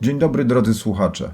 Dzień dobry drodzy słuchacze.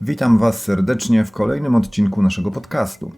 Witam Was serdecznie w kolejnym odcinku naszego podcastu.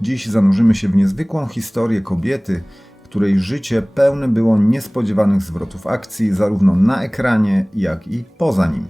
Dziś zanurzymy się w niezwykłą historię kobiety, której życie pełne było niespodziewanych zwrotów akcji zarówno na ekranie, jak i poza nim.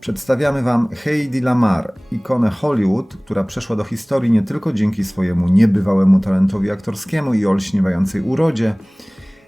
Przedstawiamy Wam Heidi Lamar, ikonę Hollywood, która przeszła do historii nie tylko dzięki swojemu niebywałemu talentowi aktorskiemu i olśniewającej urodzie,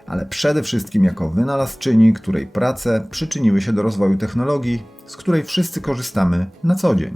ale przede wszystkim jako wynalazczyni, której prace przyczyniły się do rozwoju technologii, z której wszyscy korzystamy na co dzień.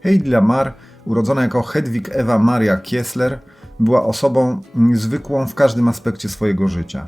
Heidi Lamar, urodzona jako Hedwig Ewa Maria Kiesler, była osobą niezwykłą w każdym aspekcie swojego życia.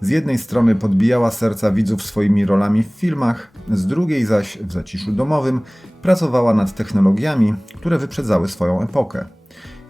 Z jednej strony podbijała serca widzów swoimi rolami w filmach, z drugiej zaś w zaciszu domowym pracowała nad technologiami, które wyprzedzały swoją epokę.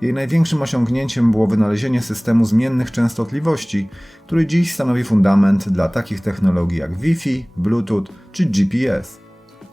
Jej największym osiągnięciem było wynalezienie systemu zmiennych częstotliwości, który dziś stanowi fundament dla takich technologii jak Wi-Fi, Bluetooth czy GPS.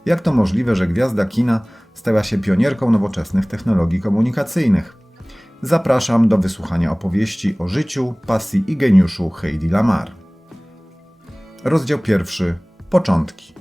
Jak to możliwe, że gwiazda kina stała się pionierką nowoczesnych technologii komunikacyjnych? Zapraszam do wysłuchania opowieści o życiu, pasji i geniuszu Heidi Lamar. Rozdział pierwszy. Początki.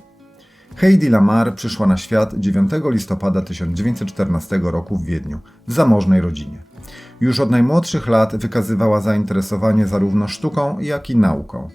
Heidi Lamar przyszła na świat 9 listopada 1914 roku w Wiedniu, w zamożnej rodzinie. Już od najmłodszych lat wykazywała zainteresowanie zarówno sztuką, jak i nauką.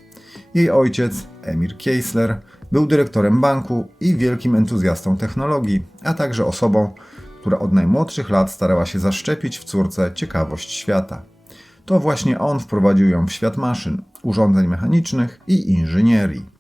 Jej ojciec, Emir Kiesler, był dyrektorem banku i wielkim entuzjastą technologii, a także osobą, która od najmłodszych lat starała się zaszczepić w córce ciekawość świata. To właśnie on wprowadził ją w świat maszyn, urządzeń mechanicznych i inżynierii.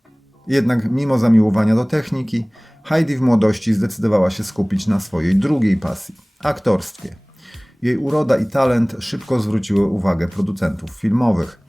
Jednak mimo zamiłowania do techniki, Heidi w młodości zdecydowała się skupić na swojej drugiej pasji aktorstwie. Jej uroda i talent szybko zwróciły uwagę producentów filmowych.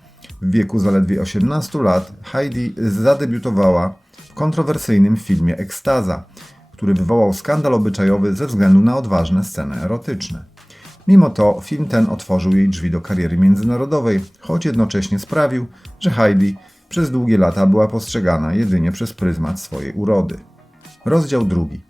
W wieku zaledwie 18 lat Heidi zadebiutowała w kontrowersyjnym filmie Ekstaza, który wywołał skandal obyczajowy ze względu na odważne sceny erotyczne. Mimo to film ten otworzył jej drzwi do kariery międzynarodowej, choć jednocześnie sprawił, że Heidi przez długie lata była postrzegana jedynie przez pryzmat swojej urody. Rozdział drugi.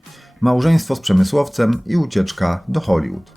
Małżeństwo z przemysłowcem i ucieczka do Hollywood.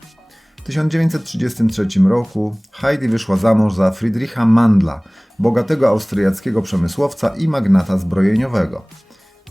W 1933 roku Heidi wyszła za mąż za Friedricha Mandla, bogatego austriackiego przemysłowca i magnata zbrojeniowego.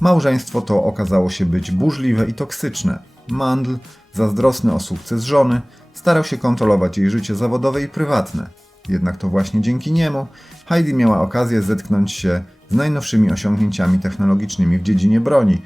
Małżeństwo to okazało się być burzliwe i toksyczne. Mandl, zazdrosny o sukces żony, starał się kontrolować jej życie zawodowe i prywatne. Jednak to właśnie dzięki niemu Heidi miała okazję zetknąć się z najnowszymi osiągnięciami technologicznymi w dziedzinie broni,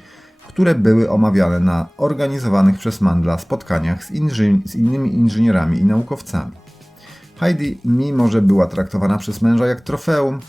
które były omawiane na organizowanych przez Mandla spotkaniach z, z innymi inżynierami i naukowcami. Heidi, mimo że była traktowana przez męża jak trofeum,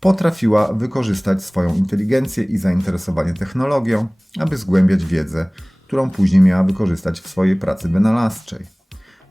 potrafiła wykorzystać swoją inteligencję i zainteresowanie technologią, aby zgłębiać wiedzę, którą później miała wykorzystać w swojej pracy wynalazczej.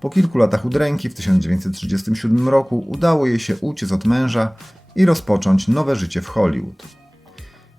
Po kilku latach udręki w 1937 roku udało jej się uciec od męża i rozpocząć nowe życie w Hollywood.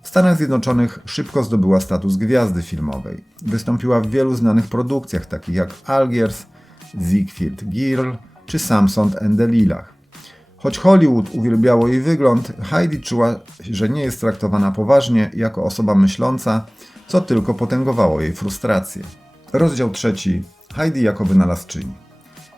W Stanach Zjednoczonych szybko zdobyła status gwiazdy filmowej. Wystąpiła w wielu znanych produkcjach takich jak Algiers, Ziegfeld Girl czy Samson and Delilah. Choć Hollywood uwielbiało jej wygląd, Heidi czuła, że nie jest traktowana poważnie jako osoba myśląca, co tylko potęgowało jej frustrację. Rozdział trzeci. Heidi jako wynalazczyni.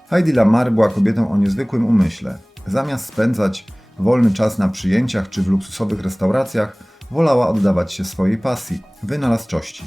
Heidi Lamar była kobietą o niezwykłym umyśle. Zamiast spędzać wolny czas na przyjęciach czy w luksusowych restauracjach, wolała oddawać się swojej pasji wynalazczości.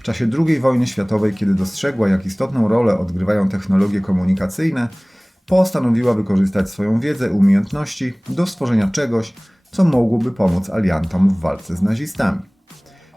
W czasie II wojny światowej, kiedy dostrzegła, jak istotną rolę odgrywają technologie komunikacyjne, postanowiła wykorzystać swoją wiedzę i umiejętności do stworzenia czegoś, co mogłoby pomóc aliantom w walce z nazistami.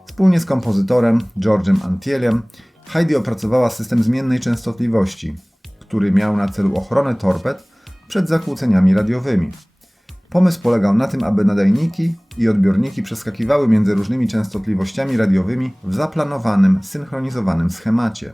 Wspólnie z kompozytorem George'em Antielem Heidi opracowała system zmiennej częstotliwości, który miał na celu ochronę torped przed zakłóceniami radiowymi. Pomysł polegał na tym, aby nadajniki i odbiorniki przeskakiwały między różnymi częstotliwościami radiowymi w zaplanowanym, synchronizowanym schemacie.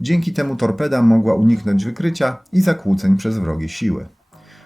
Dzięki temu torpeda mogła uniknąć wykrycia i zakłóceń przez wrogie siły.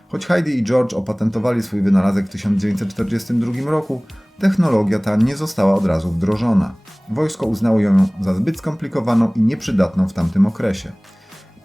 Choć Heidi i George opatentowali swój wynalazek w 1942 roku, technologia ta nie została od razu wdrożona. Wojsko uznało ją za zbyt skomplikowaną i nieprzydatną w tamtym okresie.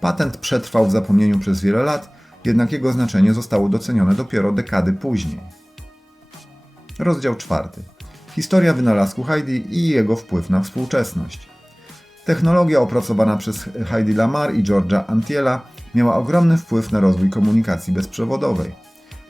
Patent przetrwał w zapomnieniu przez wiele lat, jednak jego znaczenie zostało docenione dopiero dekady później. Rozdział czwarty. Historia wynalazku Heidi i jego wpływ na współczesność. Technologia opracowana przez Heidi Lamar i George'a Antiela miała ogromny wpływ na rozwój komunikacji bezprzewodowej.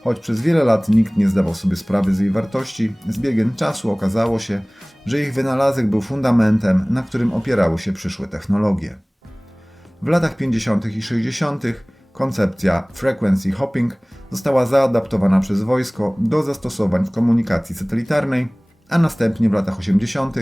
Choć przez wiele lat nikt nie zdawał sobie sprawy z jej wartości, z biegiem czasu okazało się, że ich wynalazek był fundamentem, na którym opierały się przyszłe technologie. W latach 50. i 60. koncepcja frequency hopping została zaadaptowana przez wojsko do zastosowań w komunikacji satelitarnej, a następnie w latach 80.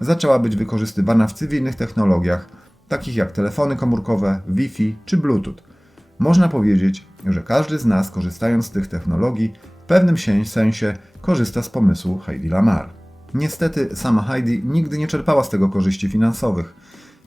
zaczęła być wykorzystywana w cywilnych technologiach, takich jak telefony komórkowe, Wi-Fi czy Bluetooth. Można powiedzieć, że każdy z nas, korzystając z tych technologii, w pewnym sensie korzysta z pomysłu Heidi Lamar. Niestety, sama Heidi nigdy nie czerpała z tego korzyści finansowych.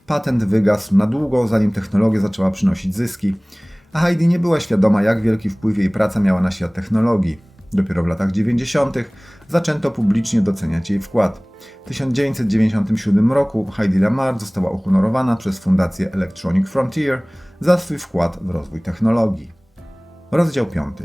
Patent wygasł na długo, zanim technologia zaczęła przynosić zyski, a Heidi nie była świadoma, jak wielki wpływ jej praca miała na świat technologii. Dopiero w latach 90. zaczęto publicznie doceniać jej wkład. W 1997 roku Heidi Lamar została uhonorowana przez fundację Electronic Frontier za swój wkład w rozwój technologii. Rozdział 5.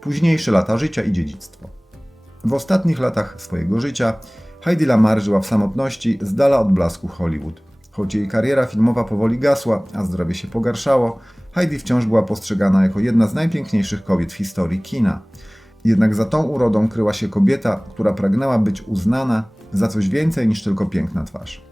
Późniejsze lata życia i dziedzictwo. W ostatnich latach swojego życia Heidi Lamar żyła w samotności z dala od blasku Hollywood. Choć jej kariera filmowa powoli gasła, a zdrowie się pogarszało, Heidi wciąż była postrzegana jako jedna z najpiękniejszych kobiet w historii kina. Jednak za tą urodą kryła się kobieta, która pragnęła być uznana za coś więcej niż tylko piękna twarz.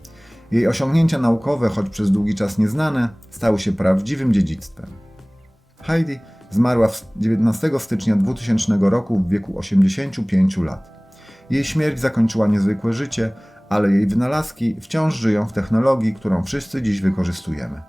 Jej osiągnięcia naukowe, choć przez długi czas nieznane, stały się prawdziwym dziedzictwem. Heidi zmarła 19 stycznia 2000 roku w wieku 85 lat. Jej śmierć zakończyła niezwykłe życie, ale jej wynalazki wciąż żyją w technologii, którą wszyscy dziś wykorzystujemy.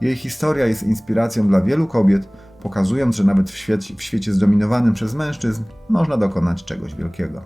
Jej historia jest inspiracją dla wielu kobiet, pokazując, że nawet w świecie, w świecie zdominowanym przez mężczyzn można dokonać czegoś wielkiego.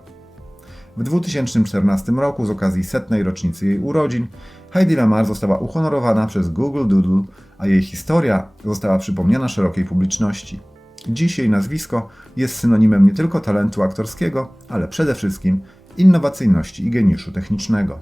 W 2014 roku, z okazji setnej rocznicy jej urodzin, Heidi Lamar została uhonorowana przez Google Doodle, a jej historia została przypomniana szerokiej publiczności. Dziś jej nazwisko jest synonimem nie tylko talentu aktorskiego, ale przede wszystkim innowacyjności i geniuszu technicznego.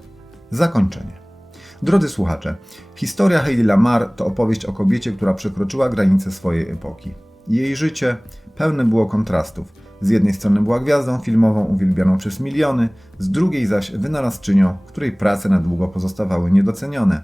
Zakończenie. Drodzy słuchacze, historia Heidi Lamar to opowieść o kobiecie, która przekroczyła granice swojej epoki. Jej życie pełne było kontrastów. Z jednej strony była gwiazdą filmową uwielbianą przez miliony, z drugiej zaś wynalazczynią, której prace na długo pozostawały niedocenione.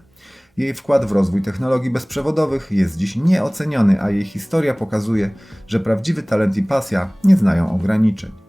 Jej wkład w rozwój technologii bezprzewodowych jest dziś nieoceniony, a jej historia pokazuje, że prawdziwy talent i pasja nie znają ograniczeń.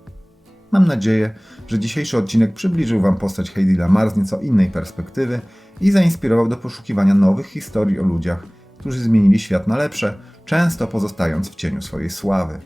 Mam nadzieję, że dzisiejszy odcinek przybliżył Wam postać Heidi Lamar z nieco innej perspektywy i zainspirował do poszukiwania nowych historii o ludziach, którzy zmienili świat na lepsze, często pozostając w cieniu swojej sławy.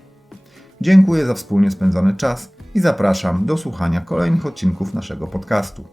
Dziękuję za wspólnie spędzony czas i zapraszam do słuchania kolejnych odcinków naszego podcastu.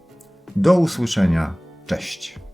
Do usłyszenia. Cześć.